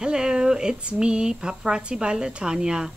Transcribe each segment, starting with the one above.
Hello, it's me, Paparazzi by Latanya.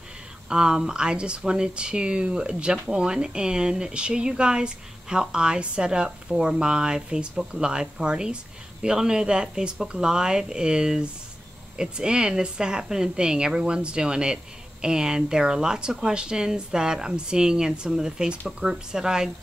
Um, I just wanted to jump on and show you guys how I set up for my Facebook Live parties. We all know that Facebook Live is, it's in, it's the happening thing. Everyone's doing it. And there are lots of questions that I'm seeing in some of the Facebook groups that I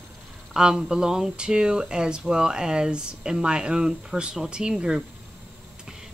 um, belong to, as well as in my own personal team group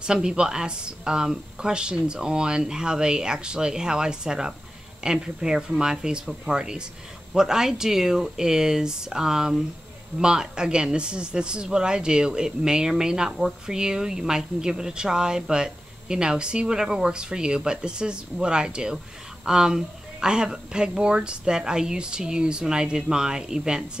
some people ask um, questions on how they actually how I set up and prepare for my Facebook parties. What I do is um, my again this is this is what I do. It may or may not work for you. You might can give it a try, but you know see whatever works for you. But this is what I do. Um, I have pegboards that I used to use when I did my events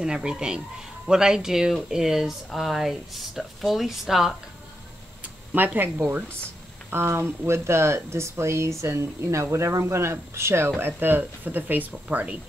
and everything. What I do is I st fully stock my pegboards um, with the displays and you know whatever I'm gonna show at the for the Facebook party.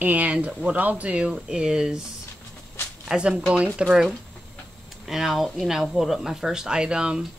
And what I'll do is as I'm going through and I'll you know hold up my first item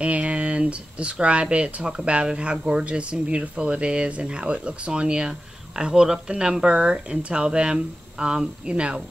and describe it talk about it how gorgeous and beautiful it is and how it looks on you I hold up the number and tell them um, you know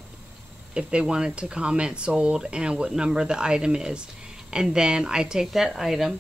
if they wanted to comment sold and what number the item is and then I take that item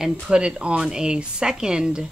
and put it on a second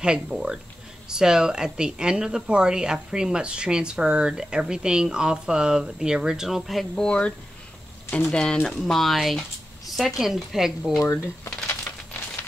pegboard. So at the end of the party, I've pretty much transferred everything off of the original pegboard. And then my second pegboard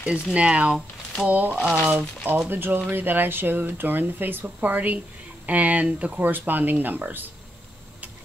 is now full of all the jewelry that I showed during the Facebook party and the corresponding numbers.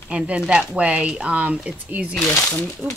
And then that way, um, it's easier for me.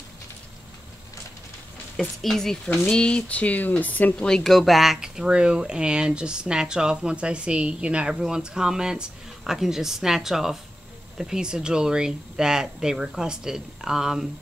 It's easy for me to simply go back through and just snatch off once I see, you know, everyone's comments. I can just snatch off the piece of jewelry that they requested. Um,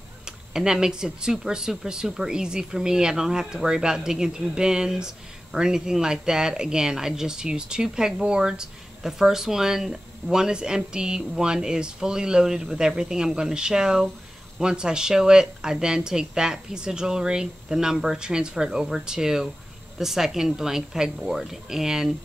and that makes it super, super, super easy for me. I don't have to worry about digging through bins or anything like that. Again, I just use two pegboards. The first one, one is empty, one is fully loaded with everything I'm going to show. Once I show it, I then take that piece of jewelry, the number, transfer it over to the second blank pegboard. And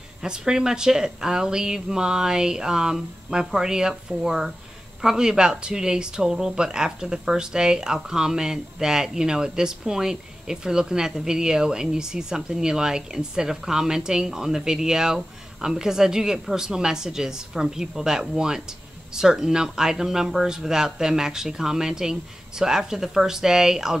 that's pretty much it. I'll leave my, um, my party up for probably about two days total but after the first day I'll comment that you know at this point if you're looking at the video and you see something you like instead of commenting on the video um, because I do get personal messages from people that want certain num item numbers without them actually commenting. So after the first day, I'll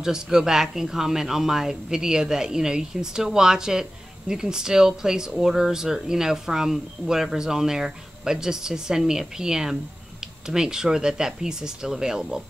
just go back and comment on my video that, you know, you can still watch it. You can still place orders or, you know, from whatever's on there, but just to send me a PM to make sure that that piece is still available.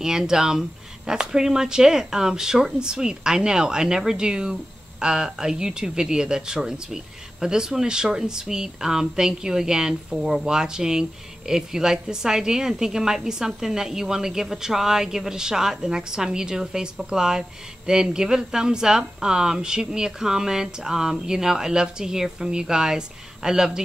And um, that's pretty much it. Um, short and sweet. I know. I never do a, a, YouTube video that's short and sweet. But this one is short and sweet. Um, thank you again for watching. If you like this idea and think it might be something that you want to give a try, give it a shot the next time you do a Facebook Live, then give it a thumbs up. Um, shoot me a comment. Um, you know, I love to hear from you guys. I love to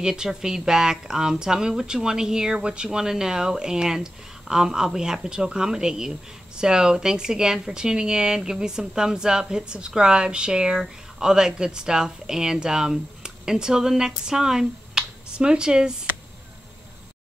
get your feedback. Um, tell me what you want to hear, what you want to know, and um, I'll be happy to accommodate you. So thanks again for tuning in. Give me some thumbs up, hit subscribe, share, all that good stuff. And um, until the next time, smooches.